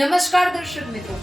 નમસ્કાર દર્શક મિત્રો.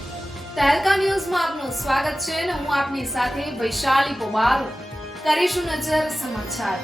તહેલકા ન્યૂઝમાં આપનું સ્વાગત છે અને હું આપની સાથે વૈશાલી પોબારો કરીશું નજર સમાચાર.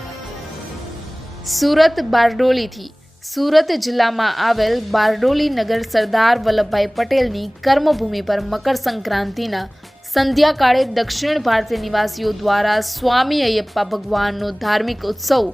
સુરત બારડોલીથી સુરત જિલ્લામાં આવેલ બારડોલી નગર સરદાર વલ્લભભાઈ પટેલની કર્મભૂમિ પર મકર સંક્રાંતિના સંધ્યાકાળે દક્ષિણ ભારતીય નિવાસીઓ દ્વારા સ્વામી અયપ્પા ભગવાનનો ધાર્મિક ઉત્સવ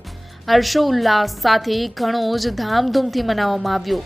હર્ષોલ્લાસ સાથે ઘણો જ ધામધૂમથી મનાવવામાં આવ્યો.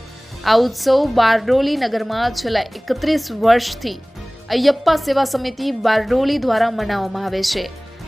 આ ઉત્સવ બારડોલી નગરમાં છેલ્લા એકત્રીસ વર્ષથી અયપ્પા સેવા સમિતિ બારડોલી દ્વારા મનાવવામાં આવે છે.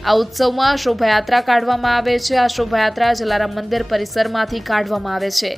આ ઉત્સવમાં શોભાયાત્રા કાઢવામાં આવે છે. આ શોભાયાત્રા જલારામ મંદિર પરિસરમાંથી કાઢવામાં આવે છે.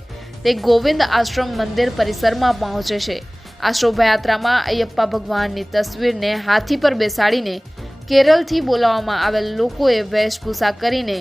તે ગોવિંદ આશ્રમ મંદિર પરિસરમાં પહોંચે છે. આ શોભાયાત્રામાં અયપ્પા ભગવાનની તસવીરને હાથી પર બેસાડીને કેરળથી બોલાવવામાં આવેલ લોકોએ વેશભૂષા કરીને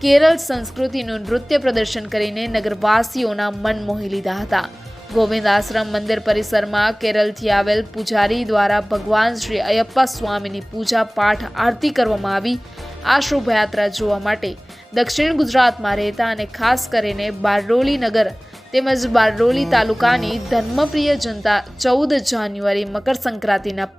કેરળ સંસ્કૃતિનું નૃત્ય પ્રદર્શન કરીને નગરવાસીઓના મન મોહી લીધા હતા. ગોવિંદ આશ્રમ મંદિર પરિસરમાં કેરળથી આવેલ પૂજારી દ્વારા ભગવાન શ્રી અયપ્પા સ્વામીની પૂજા પાઠ આરતી કરવામાં આવી. આ શોભાયાત્રા જોવા માટે દક્ષિણ ગુજરાતમાં રહેતા અને ખાસ કરીને બારડોલી નગર તેમજ બારડોલી તાલુકાની ધર્મપ્રિય જનતા ચૌદ જાન્યુઆરી મકર સંક્રાંતિના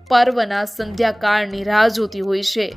પર્વના સંધ્યાકાળની રાહ જોતી હોય છે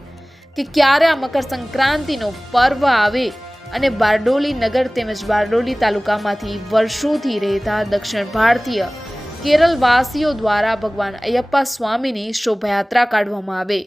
કે ક્યારે આ મકર સંક્રાંતિનો પર્વ આવે અને બારડોલી નગર તેમજ બારડોલી તાલુકામાંથી વર્ષોથી રહેતા દક્ષિણ ભારતીય કેરળવાસીઓ દ્વારા ભગવાન અયપ્પા સ્વામીની શોભાયાત્રા કાઢવામાં આવે.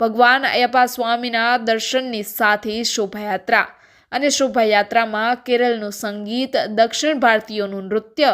ભગવાન અયપ્પા સ્વામીના દર્શનની સાથે શોભાયાત્રા અને શોભાયાત્રામાં કેરળનું સંગીત, દક્ષિણ ભારતીયોનું નૃત્ય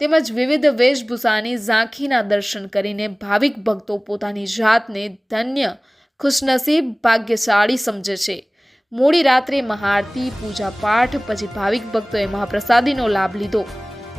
તેમજ વિવિધ વેશભૂષાની ઝાંખીના દર્શન કરીને ભાવિક ભક્તો પોતાની જાતને ધન્ય, ખુશનસીબ, ભાગ્યશાળી સમજે છે. મોડી રાત્રે મહાઆરતી પૂજા પાઠ પછી ભાવિક ભક્તોએ મહાપ્રસાદીનો લાભ લીધો.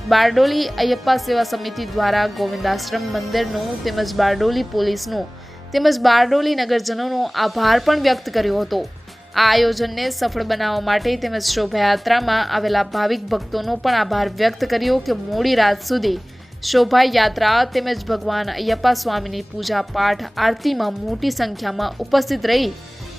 બારડોલી અયપ્પા સેવા સમિતિ દ્વારા ગોવિંદાશ્રમ મંદિરનો તેમજ બારડોલી પોલીસનો તેમજ બારડોલી નગરજનોનો આભાર પણ વ્યક્ત કર્યો હતો. આ આયોજનને સફળ બનાવવા માટે તેમજ શોભાયાત્રામાં આવેલા ભાવિક ભક્તોનો પણ આભાર વ્યક્ત કર્યો કે મોડી રાત સુધી શોભાયાત્રા તેમજ ભગવાન અયપ્પા સ્વામીની પૂજા પાઠ આરતીમાં મોટી સંખ્યામાં ઉપસ્થિત રહી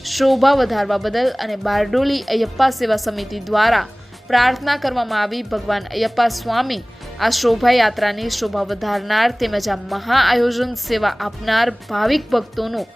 શોભા વધારવા બદલ અને બારડોલી અયપ્પા સેવા સમિતિ દ્વારા પ્રાર્થના કરવામાં આવી. ભગવાન અયપ્પા સ્વામી આ શોભાયાત્રાની શોભા વધારનાર તેમજ આ મહા આયોજન સેવા આપનાર ભાવિક ભક્તોનું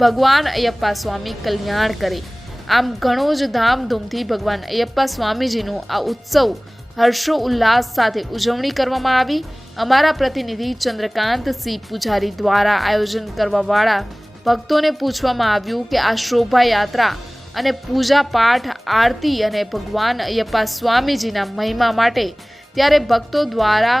ભગવાન અયપ્પા સ્વામી કલ્યાણ કરે. આમ ઘણો જ ધામધૂમથી ભગવાન અયપ્પા સ્વામીજીનો આ ઉત્સવ હર્ષો ઉલ્લાસ સાથે ઉજવણી કરવામાં આવી. અમારા પ્રતિનિધિ ચંદ્રકાંત સિંહ પૂજારી દ્વારા આયોજન કરવાવાળા ભક્તોને પૂછવામાં આવ્યું કે આ શોભાયાત્રા અને પૂજા પાઠ આરતી અને ભગવાન અયપ્પા સ્વામીજીના મહિમા માટે ત્યારે ભક્તો દ્વારા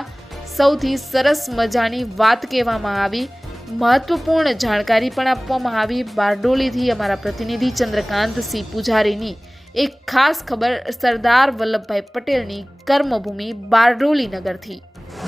સૌથી સરસ મજાની વાત કહેવામાં આવી. મહત્વપૂર્ણ જાણકારી પણ આપવામાં આવી. બારડોલીથી અમારા પ્રતિનિધિ ચંદ્રકાંત સિંહ પૂજારીની એક ખાસ ખબર સરદાર વલ્લભભાઈ પટેલની કર્મભૂમિ બારડોલી નગરથી.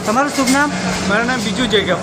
તમારું શુભ નામ? મારું નામ બીજું જયગમ.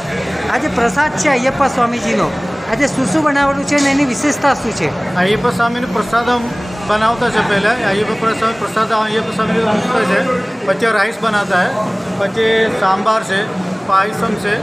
આજે પ્રસાદ છે અયપ્પા સ્વામીજીનો. આજે શું શું બનાવવાનું છે અને એની વિશેષતા શું છે? અય્યપ્પા સ્વામીનું પ્રસાદમ બનાવતા છે પહેલાં. અય્યપ્પા પ્રસાદ પ્રસાદ અય્યપ્પા સ્વામી મૂકતા છે. પછી રાઈસ બનાવતા છે. પછી સાંભાર છે, પાયસમ છે,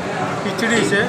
ખીચડી છે.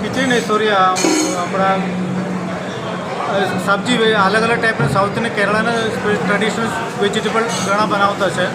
ખીચડી નહીં સોરી આપણા સબ્જી અલગ અલગ ટાઈપના સાઉથ અને કેરળના ટ્રેડિશનલ વેજીટેબલ ઘણા બનાવતા છે.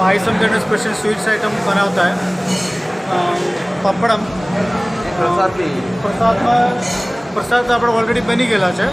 પાયસમ કરીને સ્પેશિયલ સ્વીટ્સ આઇટમ બનાવતા છે. પપડમ. પપડમ પ્રસાદમાં પ્રસાદ આપણે ઓલરેડી બની ગયેલા છે.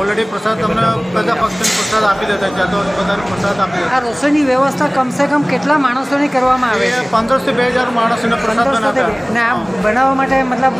ઓલરેડી પ્રસાદ તમને બધા ફંક્શન પ્રસાદ આપી દેતા છે. તો બધાને પ્રસાદ આપી આ રસોઈની વ્યવસ્થા કમસે કમ કેટલા માણસોની કરવામાં આવે છે? પંદરસો બે હજાર માણસોને પ્રસાદ ને આ બનાવવા માટે મતલબ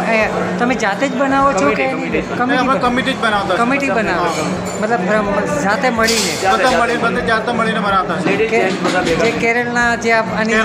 તમે જાતે જ બનાવો છો કે અમે કમિટી જ બનાવતા કમિટી બનાવો મતલબ જાતે મળીને. જાતે મળી બધા જાતે મળીને બનાવતા છે જે કેરળના જે આની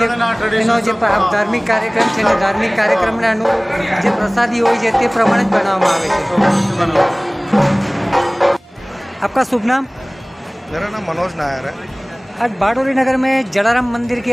એનો જે ધાર્મિક કાર્યક્રમ છે ને ધાર્મિક કાર્યક્રમના અનુરૂપ જે પ્રસાદી હોય છે તે પ્રમાણે જ બનાવવામાં આવે છે. आपका शुभ नाम? मेरा नाम मनोज नायर है। आज बारडोली नगर में जलाराम मंदिर के.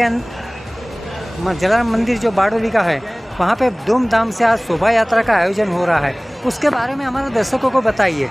जलाराम मंदिर जो बारडोली का है वहाँ पे धूमधाम से आज शोभा यात्रा का आयोजन हो रहा है। उसके बारे में हमारे दर्शकों को बताइए।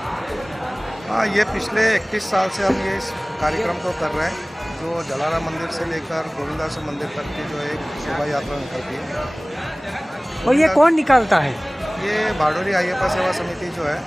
हाँ ये पिछले 31 साल से हम ये इस कार्यक्रम को कर रहे हैं जो जलाराम मंदिर से लेकर गोविंदास मंदिर तक की जो एक शोभा यात्रा निकलती है। और ये कौन निकालता है? ये बारडोली अयप्पा सेवा समिति जो है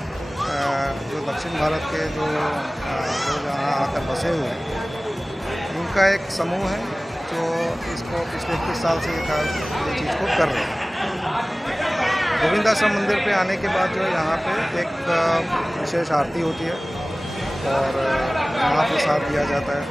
जो दक्षिण भारत के जो लोग यहाँ आकर बसे हुए हैं उनका एक समूह है जो इसको पिछले इक्कीस साल से ये चीज़ को कर रहे हैं। गोविंदाश्रम मंदिर पे आने के बाद जो यहाँ पे एक विशेष आरती होती है और अ, महाप्रसाद दिया जाता है।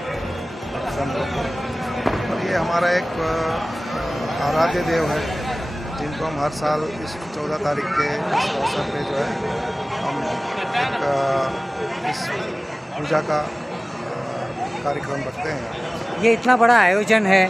सब लोग को और ये हमारा एक आराध्य देव है। जिनको हम हर साल इस चौदह तारीख के इस अवसर पे जो है, हम एक इस पूजा का कार्यक्रम रखते हैं। ये इतना बड़ा आयोजन है।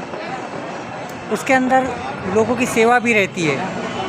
उसके अंदर लोगों की सेवा भी रहती है।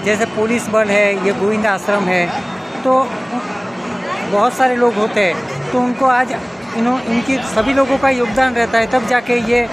जैसे पुलिस बल है, ये गोविंद आश्रम है तो बहुत सारे लोग होते हैं। तो उनको आज इन्हों इनकी सभी लोगों का योगदान रहता है। तब जाके ये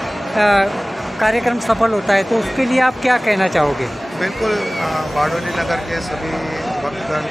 कार्यक्रम सफल होता है। तो उसके लिए आप क्या कहना चाहोगे? बिल्कुल बारडोली नगर के सभी भक्तगण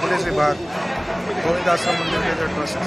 पुलिस विभाग गोविंद आश्रम मंदिर के जो ट्रस्ट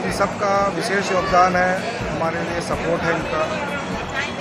इन सबका विशेष योगदान है। हमारे लिए सपोर्ट है इनका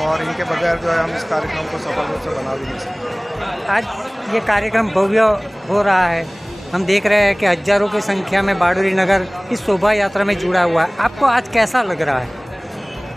और इनके बगैर जो है हम इस कार्यक्रम को सफल रूप से बना भी नहीं सकते। आज ये कार्यक्रम भव्य हो रहा है। हम देख रहे हैं कि हज़ारों की संख्या में बारडोली नगर इस शोभा यात्रा में जुड़ा हुआ है। आपको आज कैसा लग रहा है?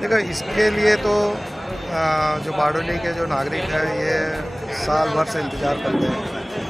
देखो इसके लिए तो जो बारडोली के जो नागरिक हैं, ये साल भर से इंतज़ार करते हैं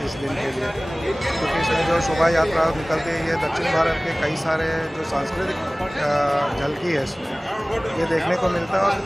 इस दिन के लिए। क्योंकि इसमें जो शोभा यात्रा निकलती है, ये दक्षिण भारत के कई सारे जो सांस्कृतिक झलकी है इसमें। ये देखने को मिलता है और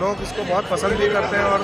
लोग इसको बहुत पसंद भी करते हैं और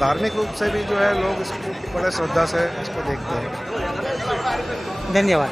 धार्मिक रूप से भी जो है, लोग इसको बड़े श्रद्धा से इसको देखते हैं। धन्यवाद।